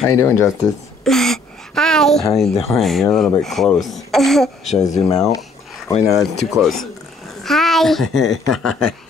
How you doing, Justice? Hi. How you doing? You're a little bit close. Should I zoom out? Wait, no, that's too close. Hi.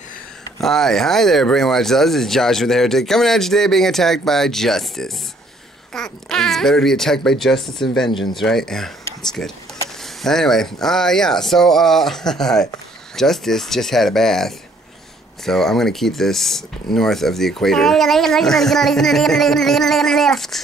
Hi, hi there, Brainwatch This is Josh with the Heretic coming at you today being attacked by Justice. It's better to be attacked by justice and vengeance, right? Yeah, that's good. Anyway, uh, yeah, so, uh, Justice just had a bath. So I'm going to keep this north of the equator.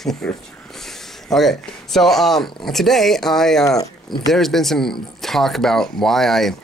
okay, so um, today I uh, there's been some talk about why I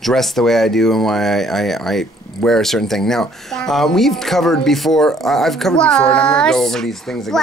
dress the way I do and why I, I, I wear a certain thing. Now, uh, we've covered before. Uh, I've covered before, and I'm going to go over these things again.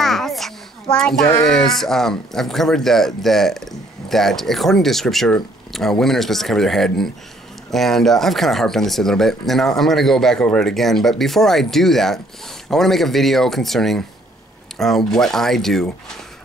There is um, I've covered that that that according to Scripture, uh, women are supposed to cover their head and and uh, I've kind of harped on this a little bit, and I'm going to go back over it again. But before I do that, I want to make a video concerning uh, what I do,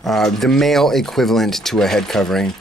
uh, the male equivalent to a head covering.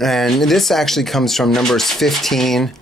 And this actually comes from Numbers 15,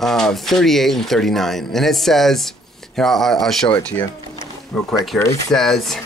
uh, 38, and 39. And it says, here, I'll, I'll, show it to you real quick here. It says,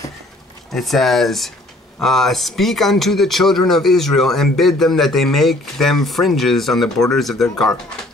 it says, uh, Speak unto the children of Israel and bid them that they make them fringes on the borders of their garments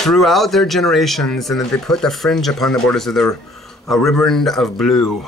throughout their generations, and that they put the fringe upon the borders of their a ribbon of blue.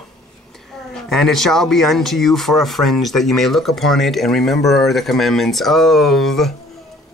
And it shall be unto you for a fringe, that you may look upon it and remember the commandments of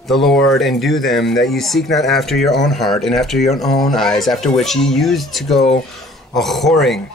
the Lord and do them, that you seek not after your own heart and after your own eyes, after which ye used to go a whoring.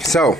So,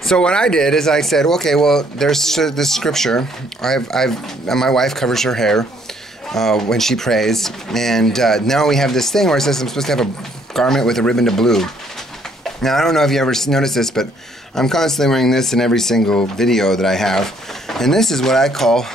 so what I did is I said, okay, well, there's this scripture. I've, I've, my wife covers her hair uh, when she prays. And uh, now we have this thing where it says I'm supposed to have a garment with a ribbon of blue. Now, I don't know if you ever noticed this, but I'm constantly wearing this in every single video that I have. And this is what I call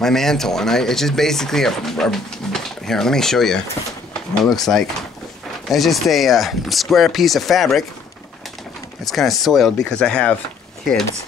my mantle. And I, it's just basically a, a Here, let me show you what it looks like. It's just a uh, square piece of fabric. It's kind of soiled because I have kids.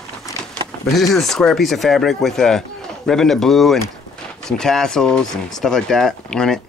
But this is a square piece of fabric with a ribbon of blue and some tassels and stuff like that on it.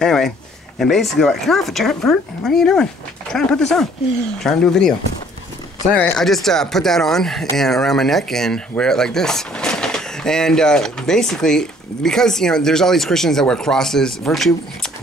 Anyway, and basically, like, get off it, Bert. What are you doing? I'm trying to put this on. I'm trying to do a video. So anyway, I just uh, put that on and around my neck and wear it like this. And uh, basically, because you know, there's all these Christians that wear crosses. Virtue,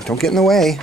don't get in the way.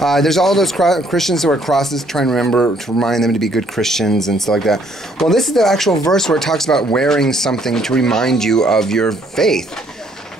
Uh, there's all those Christians that wear crosses, trying to remember to remind them to be good Christians and stuff like that. Well, this is the actual verse where it talks about wearing something to remind you of your faith.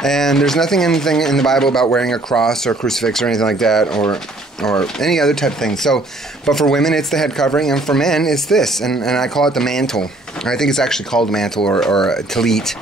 And there's nothing anything in the Bible about wearing a cross or a crucifix or anything like that, or or any other type of thing. So, but for women, it's the head covering, and for men, it's this, and, and I call it the mantle. I think it's actually called mantle or, or talit.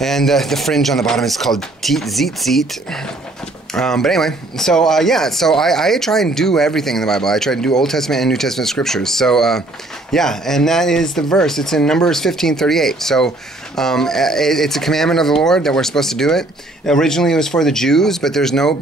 And uh, the fringe on the bottom is called tzitzit. Um, but anyway, so uh, yeah, so I, I, try and do everything in the Bible. I try to do Old Testament and New Testament scriptures. So uh, yeah, and that is the verse. It's in Numbers fifteen thirty eight. So um, it, it's a commandment of the Lord that we're supposed to do it. Originally, it was for the Jews, but there's no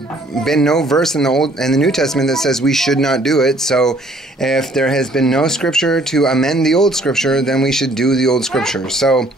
been no verse in the Old and the New Testament that says we should not do it. So if there has been no scripture to amend the old scripture, then we should do the old scripture. So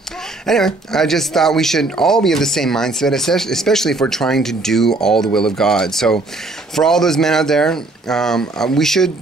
anyway, I just thought we should all be of the same mindset, especially if we're trying to do all the will of God. So for all those men out there, um, uh, we should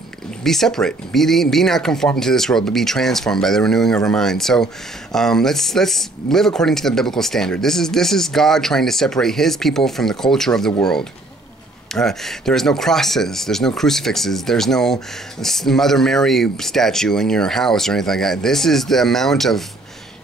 be separate. Be the, be not conformed to this world, but be transformed by the renewing of our mind. So um, let's let's live according to the biblical standard. This is this is God trying to separate His people from the culture of the world. Uh, there is no crosses. There's no crucifixes. There's no Mother Mary statue in your house or anything like that. This is the amount of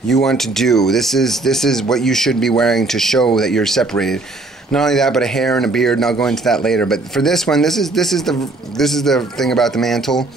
you want to do. This is this is what you should be wearing to show that you're separated not only that, but a hair and a beard, and I'll go into that later. But for this one, this is this is the this is the thing about the mantle,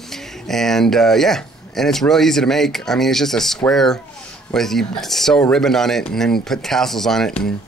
and uh, yeah, and it's real easy to make. I mean, it's just a square with you sew a ribbon on it and then put tassels on it, and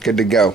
good to go.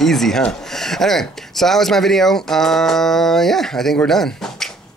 Easy, huh? Anyway, so that was my video. Uh, yeah, I think we're done.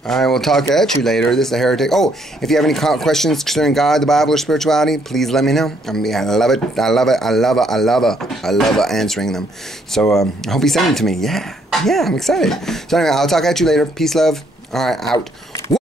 I will talk at you later. This is a heretic. Oh, if you have any questions concerning God, the Bible, or spirituality, please let me know. I mean, I love it. I love it. I love it. I love it. I love answering them. So um, I hope you send them to me. Yeah, yeah, I'm excited. So anyway, I'll talk at you later. Peace, love. All right, out.